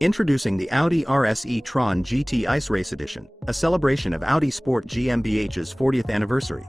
Introducing the Audi RS e-tron GT Ice Race Edition, a celebration of Audi Sport GmbH's 40th anniversary.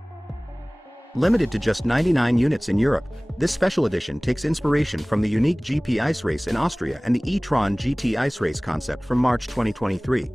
Limited to just 99 units in Europe, this special edition takes inspiration from the unique GP Ice Race in Austria and the e-tron GT Ice Race concept from March 2023.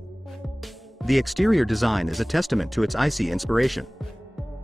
The exterior design is a testament to its icy inspiration.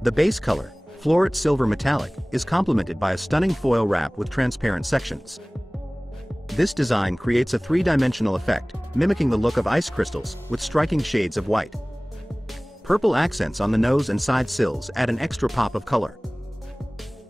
The base color, Floret Silver Metallic, is complemented by a stunning foil wrap with transparent sections. This design creates a three-dimensional effect, mimicking the look of ice crystals, with striking shades of white. Purple accents on the nose and side sills add an extra pop of color.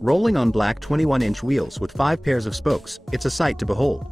Rolling on black 21-inch wheels with five pairs of spokes, it's a sight to behold.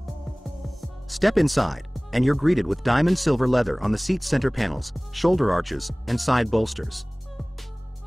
Step inside, and you're greeted with diamond silver leather on the seat center panels, shoulder arches, and side bolsters.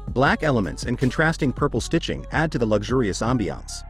Black elements and contrasting purple stitching add to the luxurious ambiance.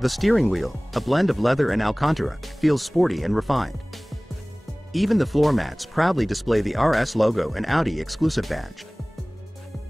The steering wheel, a blend of leather and Alcantara, feels sporty and refined. Even the floor mats proudly display the RS logo and Audi exclusive badge.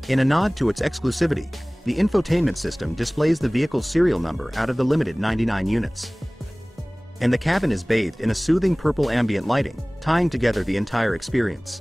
In a nod to its exclusivity, the infotainment system displays the vehicle's serial number out of the limited 99 units. And the cabin is bathed in a soothing purple ambient lighting, tying together the entire experience.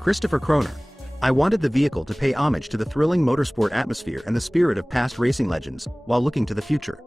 Christopher Kroner. I wanted the vehicle to pay homage to the thrilling motorsport atmosphere and the spirit of past racing legends, while looking to the future.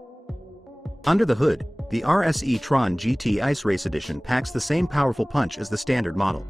Under the hood, the RS e-tron GT Ice Race Edition packs the same powerful punch as the standard model.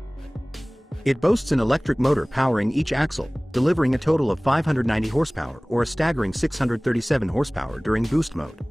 It boasts an electric motor powering each axle, delivering a total of 590 horsepower or a staggering 637 horsepower during boost mode.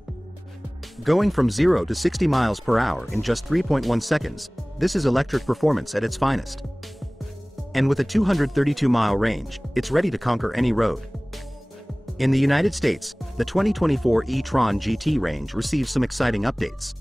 Going from 0 to 60 miles per hour in just 3.1 seconds, this is electric performance at its finest. And with a 232-mile range, it's ready to conquer any road. In the United States, the 2024 e-tron GT range receives some exciting updates.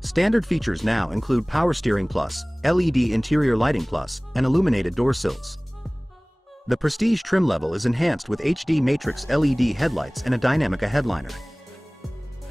Standard features now include Power Steering Plus, LED Interior Lighting Plus, and illuminated door sills. The Prestige trim level is enhanced with HD Matrix LED headlights and a Dinamica headliner.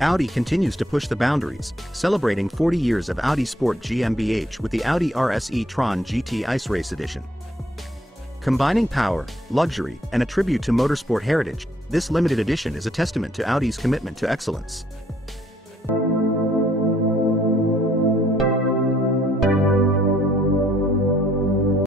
Audi continues to push the boundaries, celebrating 40 years of Audi Sport GmbH with the Audi RS e-tron GT Ice Race Edition. Combining power, luxury, and a tribute to motorsport heritage, this limited edition is a testament to Audi's commitment to excellence.